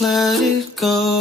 let it go.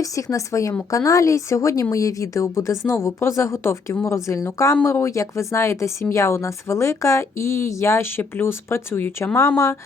Вітаю всіх на своєму каналі. Сьогодні моє відео буде знову про заготовки в морозильну камеру. Як ви знаєте, сім'я у нас велика, і я ще плюс працююча мама,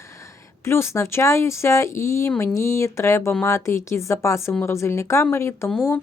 плюс навчаюся, і мені треба мати якісь запаси в морозильній камері, тому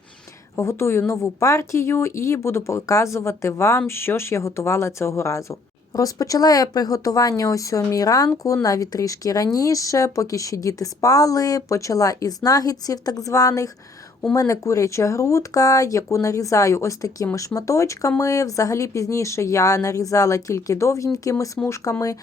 готую нову партію і буду показувати вам, що ж я готувала цього разу. Розпочала я приготування о 7 ранку, навіть трішки раніше, поки ще діти спали. Почала із нагідців так званих. У мене куряча грудка, яку нарізаю ось такими шматочками. Взагалі пізніше я нарізала тільки довгенькими смужками.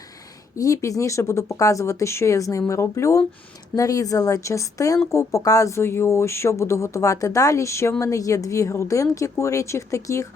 І пізніше буду показувати, що я з ними роблю. Нарізала частинку, показую, що буду готувати далі. Ще в мене є дві грудинки курячих таких.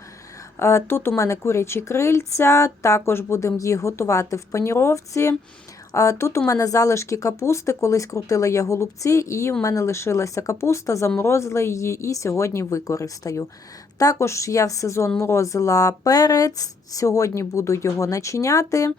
Е, Тут у мене курячі крильця, також будемо їх готувати в паніровці. Е, Тут у мене залишки капусти, колись крутила я голубці, і в мене лишилася капуста, заморозила її і сьогодні використаю. Також я в сезон морозила перець, сьогодні буду його начиняти.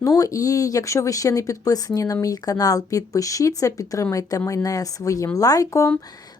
Ну і якщо ви ще не підписані на мій канал, підпишіться, підтримайте мене своїм лайком.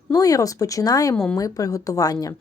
Ну і розпочинаємо ми приготування.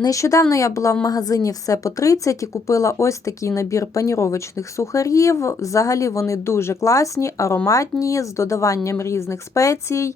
Нещодавно я була в магазині все по 30 і купила ось такий набір паніровочних сухарів. Взагалі вони дуже класні, ароматні, з додаванням різних спецій.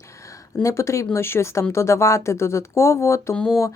Не потрібно щось там додавати додатково, тому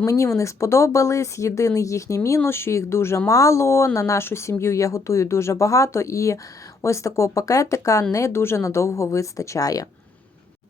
мені вони сподобались. Єдиний їхній мінус, що їх дуже мало. На нашу сім'ю я готую дуже багато, і ось такого пакетика не дуже надовго вистачає.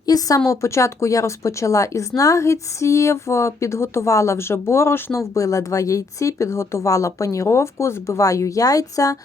І з самого початку я розпочала із нагетсів, підготувала вже борошно, вбила два яйці, підготувала паніровку, збиваю яйця.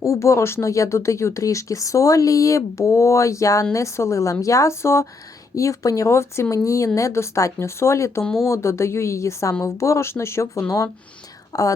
У борошно я додаю трішки солі, бо я не солила м'ясо. І в паніровці мені недостатньо солі, тому додаю її саме в борошно, щоб воно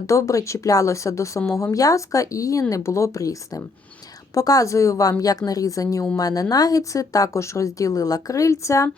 добре чіплялося до самого м'язка і не було прісним. Показую вам, як нарізані у мене нагетси, також розділила крильця.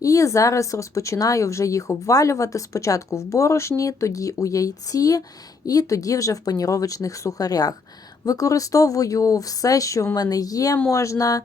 І зараз розпочинаю вже їх обвалювати спочатку в борошні, тоді у яйці, і тоді вже в паніровочних сухарях. Використовую все, що в мене є, можна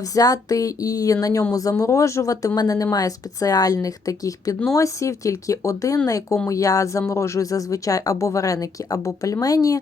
взяти і на ньому заморожувати. В мене немає спеціальних таких підносів, тільки один, на якому я заморожую зазвичай або вареники, або пельмені.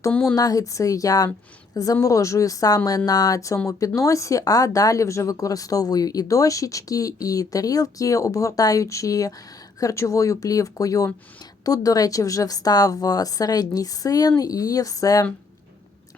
Тому нагетси я заморожую саме на цьому підносі, а далі вже використовую і дощечки, і тарілки, обгортаючи харчовою плівкою. Тут, до речі, вже встав середній син і все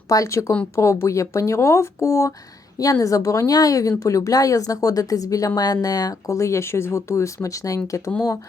пальчиком пробує паніровку. Я не забороняю, він полюбляє знаходитись біля мене, коли я щось готую смачненьке. Тому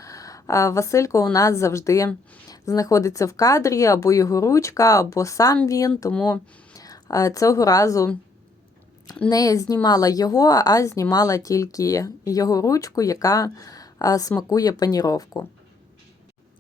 Василько у нас завжди знаходиться в кадрі, або його ручка, або сам він. Тому цього разу не знімала його, а знімала тільки його ручку, яка смакує паніровку.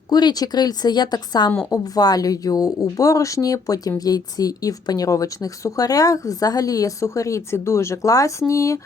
Курячі крильця я так само обвалюю у борошні, потім в яйці і в паніровочних сухарях. Взагалі, сухарі ці дуже класні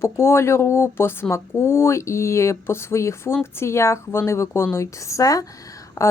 по кольору, по смаку і по своїх функціях вони виконують все.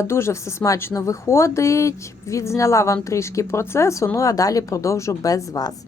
Дуже все смачно виходить. Відзняла вам трішки процесу, ну а далі продовжу без вас.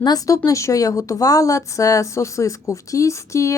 Наступне, що я готувала, це сосиску в тісті.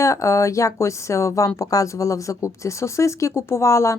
Якось вам показувала в закупці сосиски купувала.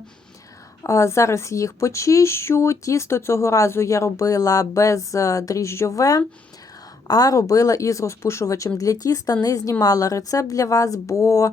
Зараз їх почищу. Тісто цього разу я робила без дріжджове, а робила із розпушувачем для тіста. Не знімала рецепт для вас, бо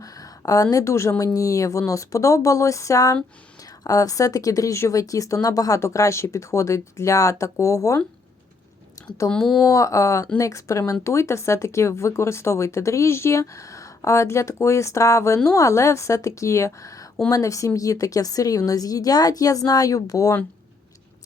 не дуже мені воно сподобалося. Е, Все-таки дріжджове тісто набагато краще підходить для такого. Тому е, не експериментуйте, все-таки використовуйте дріжджі е, для такої страви. Ну, але все-таки у мене в сім'ї таке все рівно з'їдять, я знаю, бо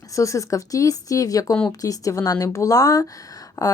сосиска в тісті, в якому б тісті вона не була,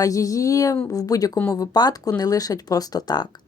її в будь-якому випадку не лишать просто так.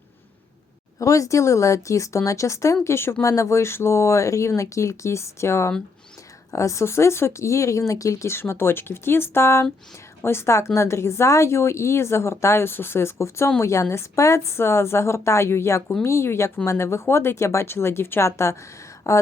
Розділила тісто на частинки, щоб в мене вийшло рівна кількість е, е, сосисок і рівна кількість шматочків тіста. Ось так надрізаю і загортаю сосиску. В цьому я не спец, е, загортаю як умію, як в мене виходить. Я бачила, дівчата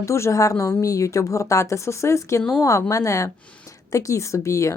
дуже гарно вміють обгортати сосиски. Ну, а в мене такий собі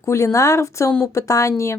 кулінар в цьому питанні.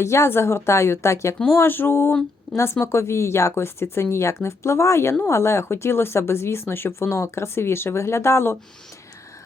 Я загортаю так, як можу. На смаковій якості це ніяк не впливає, ну, але хотілося б, звісно, щоб воно красивіше виглядало,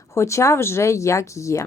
хоча вже як є.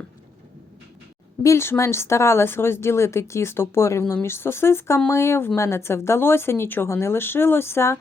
Більш-менш старалась розділити тісто порівну між сосисками. В мене це вдалося, нічого не лишилося.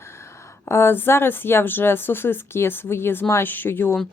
Зараз я вже сосиски свої змащую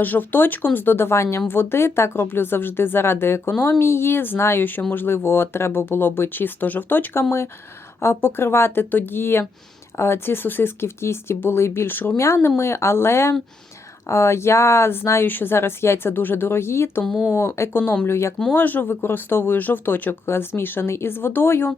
жовточком з додаванням води. Так роблю завжди заради економії. Знаю, що, можливо, треба було би чисто жовточками покривати. Тоді е, ці сосиски в тісті були більш рум'яними, але е, я знаю, що зараз яйця дуже дорогі, тому економлю як можу, використовую жовточок е, змішаний із водою.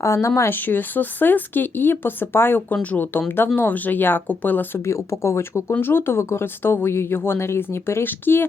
Намащую сосиски і посипаю кунжутом. Давно вже я купила собі упаковочку кунжуту, використовую його на різні пиріжки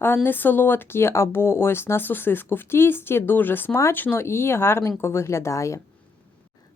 несолодкі, або ось на сосиску в тісті. Дуже смачно і гарненько виглядає.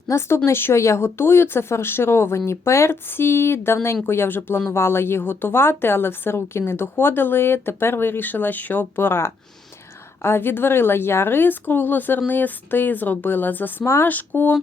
Наступне, що я готую, це фаршировані перці. Давненько я вже планувала їх готувати, але все руки не доходили. Тепер вирішила, що пора. Відварила я рис круглозернистий, зробила засмажку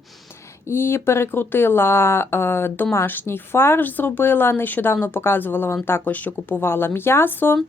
і перекрутила е, домашній фарш. Зробила. Нещодавно показувала вам також, що купувала м'ясо.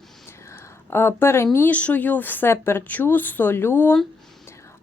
Е, Перемішую, все перчу, солю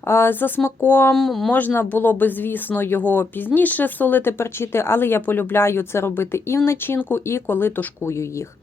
за смаком. Можна було би, звісно, його пізніше солити, перчити, але я полюбляю це робити і в начинку, і коли тушкую їх.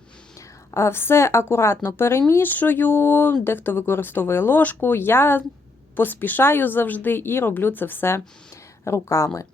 Все акуратно перемішую, дехто використовує ложку. Я поспішаю завжди і роблю це все руками.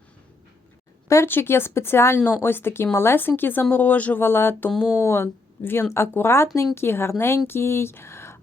Перчик я спеціально ось такий малесенький заморожувала, тому він акуратненький, гарненький.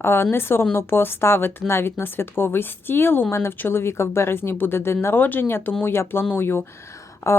Не соромно поставити навіть на святковий стіл. У мене в чоловіка в березні буде день народження, тому я планую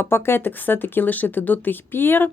пакетик все-таки лишити до тих пір.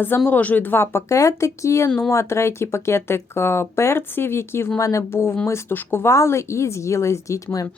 Заморожую два пакетики. Ну а третій пакетик перців, який в мене був, ми стушкували і з'їли з дітьми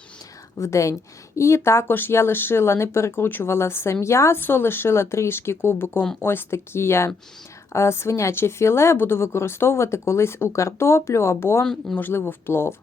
в день. І також я лишила, не перекручувала все м'ясо, лишила трішки кубиком ось такі свиняче філе, буду використовувати колись у картоплю або, можливо, в плов.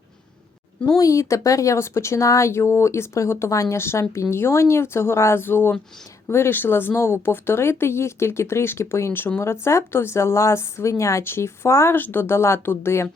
Ну і тепер я розпочинаю із приготування шампіньйонів. Цього разу вирішила знову повторити їх, тільки трішки по іншому рецепту. Взяла свинячий фарш, додала туди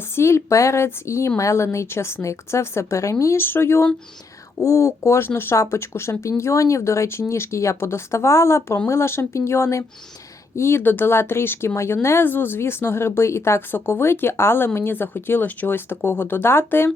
сіль, перець і мелений часник. Це все перемішую. У кожну шапочку шампіньйонів, до речі, ніжки я подоставала, промила шампіньйони. І додала трішки майонезу. Звісно, гриби і так соковиті, але мені захотілося чогось такого додати.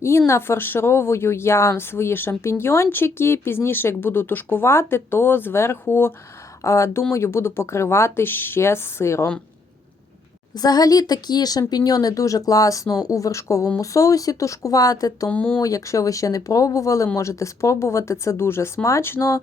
І нафаршировую я свої шампіньйончики. Пізніше, як буду тушкувати, то зверху, думаю, буду покривати ще сиром. Взагалі, такі шампіньйони дуже класно у вершковому соусі тушкувати, тому, якщо ви ще не пробували, можете спробувати, це дуже смачно.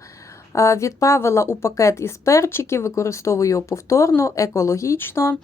Відправила у пакет із перчиків, використовую його повторно, екологічно.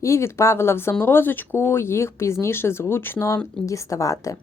І відправила в заморозочку, їх пізніше зручно діставати.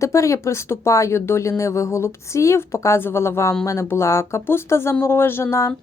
Тепер я приступаю до лінивих голубців. Показувала вам, у мене була капуста заморожена.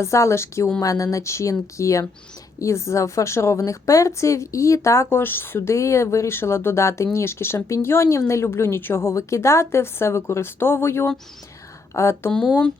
Залишки у мене начинки із фаршированих перців. І також сюди вирішила додати ніжки шампіньйонів. Не люблю нічого викидати, все використовую. Тому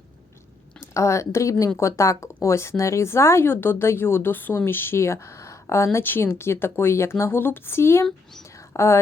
дрібненько так ось нарізаю, додаю до суміші начинки, такої, як на голубці,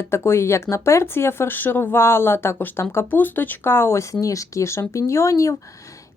такої, як на перці я фарширувала, також там капусточка, ось ніжки шампіньйонів.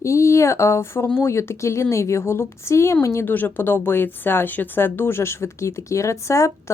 І е, формую такі ліниві голубці. Мені дуже подобається, що це дуже швидкий такий рецепт.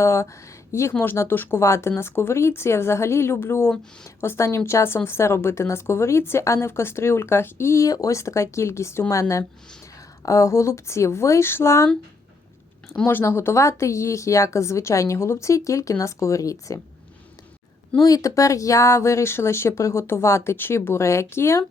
Їх можна тушкувати на сковорідці. Я взагалі люблю останнім часом все робити на сковорідці, а не в кастрюльках. І ось така кількість у мене е, голубців вийшла. Можна готувати їх як звичайні голубці, тільки на сковорідці. Ну і тепер я вирішила ще приготувати чебуреки.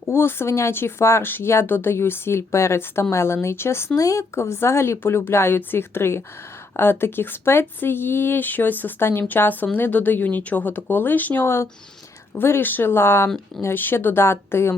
У свинячий фарш я додаю сіль, перець та мелений чесник. Взагалі полюбляю цих три таких спеції. Щось останнім часом не додаю нічого такого лишнього. Вирішила е, ще додати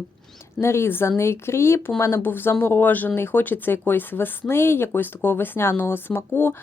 нарізаний кріп. У мене був заморожений, хочеться якоїсь весни, якогось такого весняного смаку.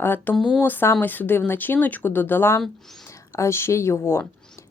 Е, Тому саме сюди в начиночку додала е, ще його.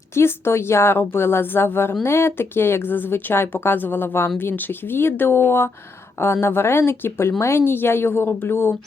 Тісто я робила заварне, таке, як зазвичай показувала вам в інших відео. Е, На вареники, пельмені я його роблю.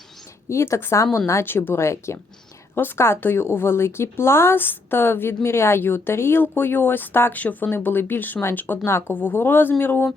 І так само на чебуреки. Розкатую у великий пласт, відміряю тарілкою, ось так, щоб вони були більш-менш однакового розміру.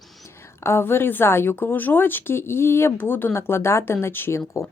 Е, Вирізаю кружочки і буду накладати начинку.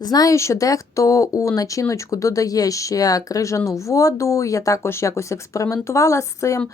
Знаю, що дехто у начиночку додає ще крижану воду. Я також якось експериментувала з цим.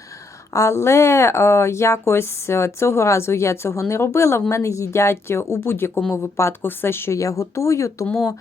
Але е, якось цього разу я цього не робила. В мене їдять у будь-якому випадку все, що я готую, тому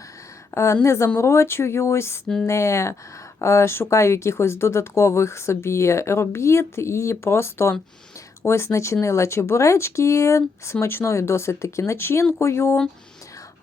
е, не заморочуюсь, не е, шукаю якихось додаткових собі робіт і просто ось начинила чебуречки смачною досить таки начинкою.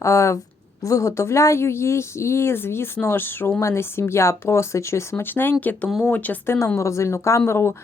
Е, Виготовляю їх, і, звісно ж, у мене сім'я просить щось смачненьке, тому частина в морозильну камеру,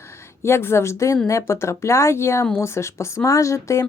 як завжди, не потрапляє, мусиш посмажити.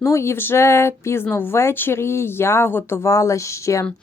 Ну і вже пізно ввечері я готувала ще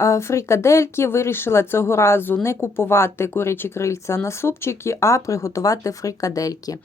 е, фрикадельки. Вирішила цього разу не купувати курячі крильця на супчики, а приготувати фрикадельки.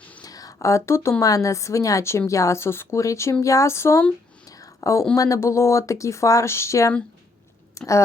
Е, Тут у мене свиняче м'ясо з курячим м'ясом. Е, У мене було такий фарш ще.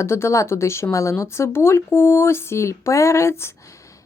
Додала туди ще мелену цибульку, сіль, перець,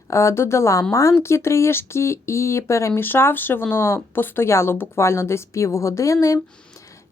додала манки трішки і перемішавши, воно постояло буквально десь півгодини.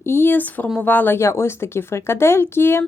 І сформувала я ось такі фрикадельки,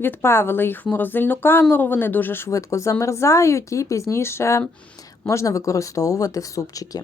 відправила їх в морозильну камеру, вони дуже швидко замерзають і пізніше можна використовувати в супчики.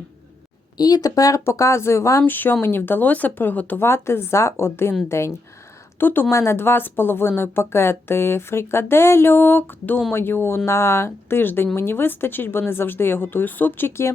І тепер показую вам, що мені вдалося приготувати за один день. Тут у мене 2,5 пакети фрикадельок. Думаю, на тиждень мені вистачить, бо не завжди я готую супчики.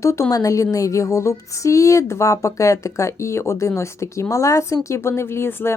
Тут у мене ліниві голубці, два пакетика і один ось такий малесенький, бо не влізли.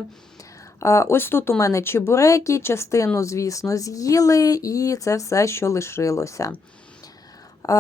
Ось тут у мене чебуреки, частину, звісно, з'їли, і це все, що лишилося.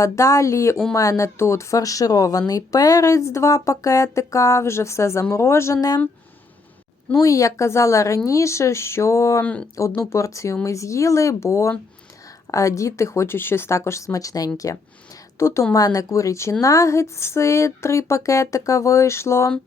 Далі у мене тут фарширований перець, два пакетика, вже все заморожене. Ну і як казала раніше, що одну порцію ми з'їли, бо діти хочуть щось також смачненьке. Тут у мене курячі нагетси, три пакетика вийшло.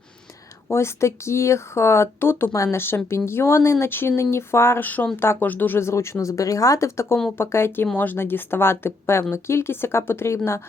Ось таких. Тут у мене шампіньйони, начинені фаршом. Також дуже зручно зберігати в такому пакеті, можна діставати певну кількість, яка потрібна.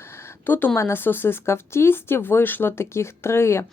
Тут у мене сосиска в тісті, вийшло таких три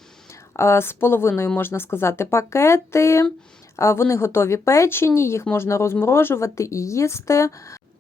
з половиною, можна сказати, пакети. Вони готові печені, їх можна розморожувати і їсти.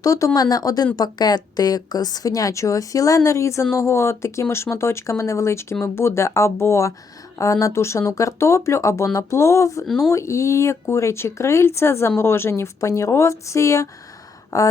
Тут у мене один пакетик свинячого філе нарізаного такими шматочками невеличкими буде або а, на тушену картоплю, або на плов. Ну і курячі крильця, заморожені в паніровці.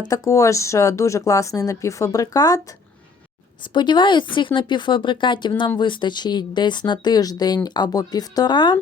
Також дуже класний напівфабрикат. Сподіваюсь, цих напівфабрикатів нам вистачить десь на тиждень або півтора.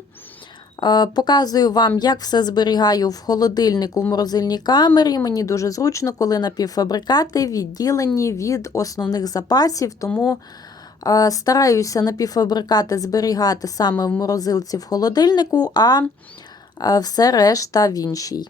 Е, Показую вам, як все зберігаю в холодильнику в морозильній камері. Мені дуже зручно, коли напівфабрикати відділені від основних запасів, тому е, стараюся напівфабрикати зберігати саме в морозилці в холодильнику, а е, все решта в іншій.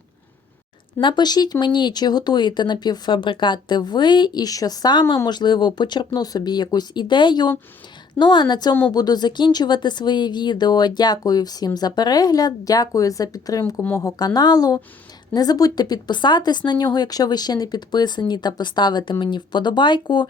Напишіть мені, чи готуєте напівфабрикати ви, і що саме, можливо, почерпну собі якусь ідею. Ну, а на цьому буду закінчувати своє відео. Дякую всім за перегляд, дякую за підтримку мого каналу. Не забудьте підписатись на нього, якщо ви ще не підписані, та поставити мені вподобайку.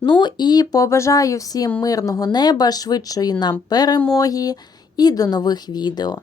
Ну і побажаю всім мирного неба, швидшої нам перемоги і до нових відео.